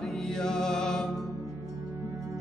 María,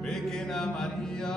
pequena María.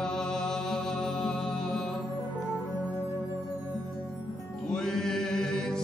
Tu és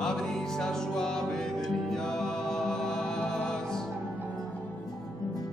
a brisa suave de Elías,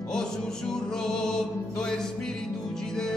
o susurro do Espírito de Deus.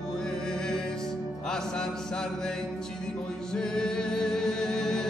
Tu és a de Moisés,